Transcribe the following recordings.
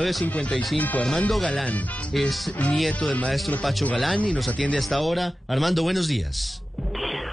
9.55. Armando Galán es nieto del maestro Pacho Galán y nos atiende hasta ahora. Armando, buenos días.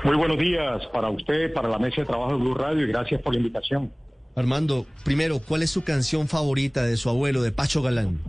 Muy buenos días para usted, para la mesa de trabajo de Blue Radio y gracias por la invitación. Armando, primero, ¿cuál es su canción favorita de su abuelo, de Pacho Galán?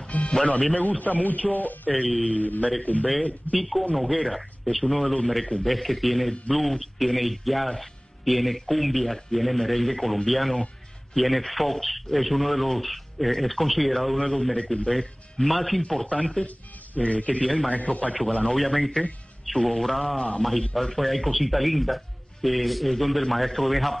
Bueno, a mí me gusta mucho el merecumbé Pico Noguera. Es uno de los merecumbés que tiene blues, tiene jazz, tiene cumbia, tiene merengue colombiano, tiene fox. Es uno de los, eh, es considerado uno de los merecumbés más importantes eh, que tiene el maestro Pacho Galán. Obviamente, su obra magistral fue Hay Cosita Linda, que es donde el maestro deja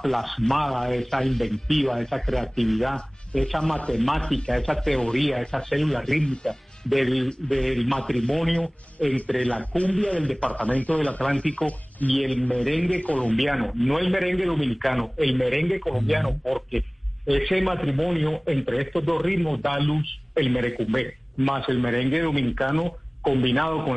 plasmada esa inventiva, esa creatividad, esa matemática, esa teoría, esa célula rítmica del, del, matrimonio entre la cumbia del departamento del Atlántico y el merengue colombiano, no el merengue dominicano, el merengue colombiano, porque ese matrimonio entre estos dos ritmos da luz el merecumbé, más el merengue dominicano combinado con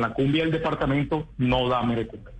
la cumbia del departamento no da merecumbé.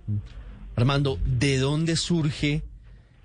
Armando, ¿de dónde surge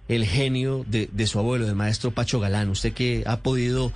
el genio de, su abuelo, del maestro Pacho Galán? Usted que ha podido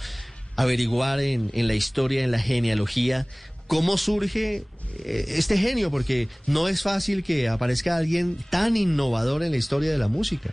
averiguar en, la historia, en la genealogía, ¿cómo surge eh, este genio? Porque no es fácil que aparezca alguien tan innovador en la historia de la música.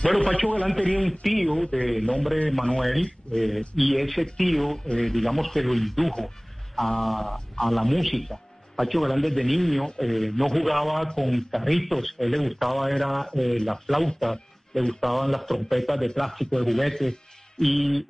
Bueno, Pacho Galán tenía un tío de nombre Manuel eh, y ese tío, eh, digamos que lo indujo a, a la música. Pacho Galán desde niño eh, no jugaba con carritos, él le gustaba era la flauta, le gustaban las trompetas de plástico, de juguete. Y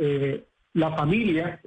la familia,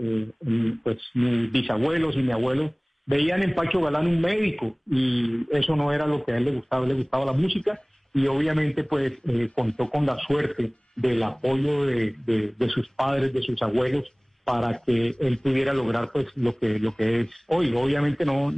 pues mis bisabuelos y mi abuelo, veían en Pacho Galán un médico y eso no era lo que a él le gustaba, le gustaba la música y obviamente pues contó con la suerte del apoyo de, de sus padres, de sus abuelos para que él pudiera lograr pues lo que lo que es hoy. Obviamente no,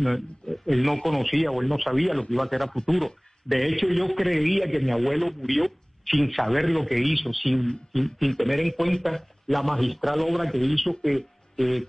él no conocía o él no sabía lo que iba a ser a futuro. De hecho, yo creía que mi abuelo murió sin saber lo que hizo, sin, sin, tener en cuenta la magistral obra que hizo que,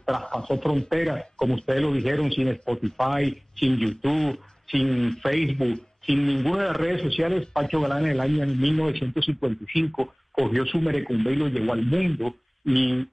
traspasó fronteras, como ustedes lo dijeron, sin Spotify, sin YouTube, sin Facebook, sin ninguna de las redes sociales. Pacho Galán en el año 1955 cogió su merecumbe y lo llevó al mundo y,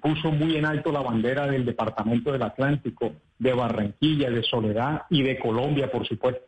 puso muy en alto la bandera del Departamento del Atlántico, de Barranquilla, de Soledad y de Colombia, por supuesto.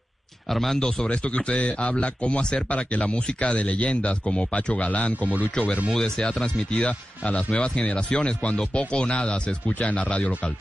Armando, sobre esto que usted habla, ¿cómo hacer para que la música de leyendas como Pacho Galán, como Lucho Bermúdez sea transmitida a las nuevas generaciones cuando poco o nada se escucha en la radio local?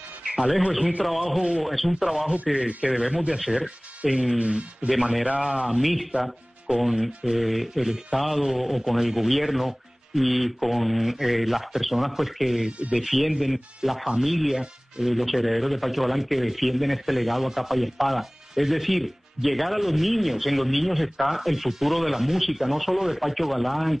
Alejo, es un trabajo, es un trabajo que, debemos de hacer en, de manera mixta con eh, el Estado o con el gobierno y con eh, las personas pues que defienden la familia, eh, los herederos de Pacho Galán que defienden este legado a capa y espada. Es decir, llegar a los niños, en los niños está el futuro de la música, no solo de Pacho Galán,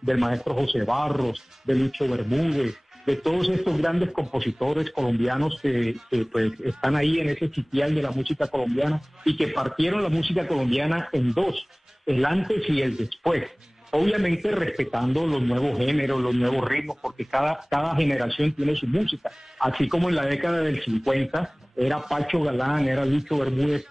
del maestro José Barros, de Lucho Bermúdez, de todos estos grandes compositores colombianos que, pues, están ahí en ese sitial de la música colombiana y que partieron la música colombiana en dos, el antes y el después obviamente respetando los nuevos géneros, los nuevos ritmos, porque cada, cada generación tiene su música. Así como en la década del 50 era Pacho Galán, era Lucho Bermúdez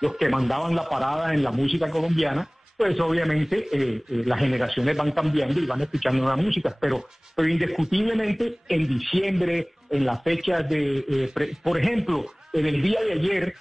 los que mandaban la parada en la música colombiana, pues obviamente eh, eh, las generaciones van cambiando y van escuchando nuevas músicas, pero, pero indiscutiblemente en diciembre, en las fechas de, eh, por ejemplo, en el día de ayer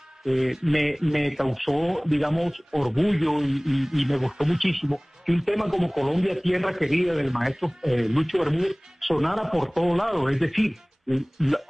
me, me, causó, digamos, orgullo y me gustó muchísimo que un tema como Colombia, tierra querida del maestro eh, Lucho Bermúdez sonara por todos lados. Es decir,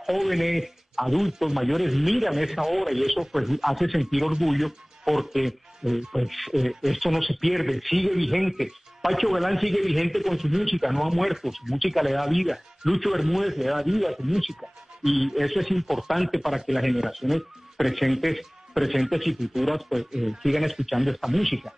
jóvenes, adultos, mayores miran esa obra y eso pues hace sentir orgullo porque eh, pues eh, esto no se pierde, sigue vigente. Pacho Galán sigue vigente con su música, no ha muerto, su música le da vida. Lucho Bermúdez le da vida a su música y eso es importante para que las generaciones presentes, presentes y futuras pues sigan escuchando esta música.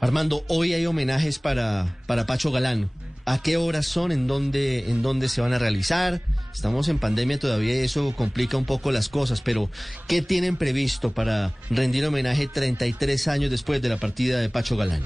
Armando, hoy hay homenajes para, para Pacho Galán. ¿A qué horas son? ¿En dónde, ¿En dónde se van a realizar? Estamos en pandemia todavía eso complica un poco las cosas, pero ¿qué tienen previsto para rendir homenaje 33 años después de la partida de Pacho Galán?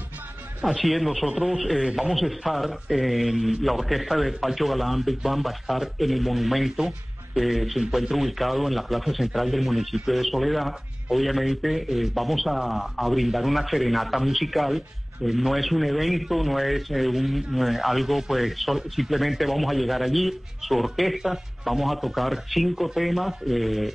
Así es, nosotros eh, vamos a estar en la orquesta de Pacho Galán Big Band, va a estar en el monumento que se encuentra ubicado en la plaza central del municipio de Soledad obviamente eh, vamos a, brindar una serenata musical. Eh, no es un evento, no es un, algo, pues simplemente vamos a llegar allí, su orquesta, vamos a tocar cinco temas,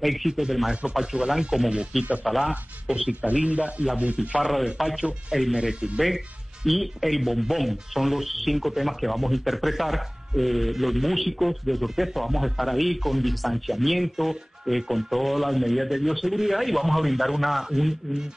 éxitos del maestro Pacho Galán, como Boquita Salá, Cosita Linda, La Butifarra de Pacho, El Merecumbé y El Bombón. Son los cinco temas que vamos a interpretar eh, los músicos de su orquesta vamos a estar ahí con distanciamiento, eh, con todas las medidas de bioseguridad y vamos a brindar una,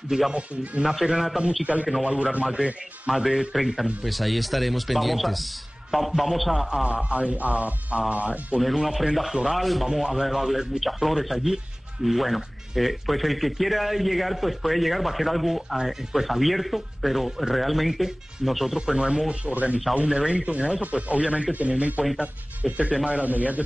digamos, una serenata musical que no va a durar más de, más de 30 minutos. Pues ahí estaremos pendientes. Vamos a, poner una ofrenda floral, vamos a ver, va a haber muchas flores allí y bueno, eh, pues el que quiera llegar, pues puede llegar, va a ser algo eh, pues abierto, pero realmente nosotros pues no hemos organizado un evento ni nada eso, pues obviamente teniendo en cuenta este tema de las medidas de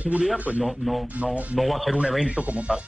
seguridad, pues no, no, no, no va a ser un evento como tal.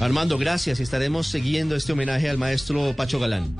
Armando, gracias estaremos siguiendo este homenaje al maestro Pacho Galán.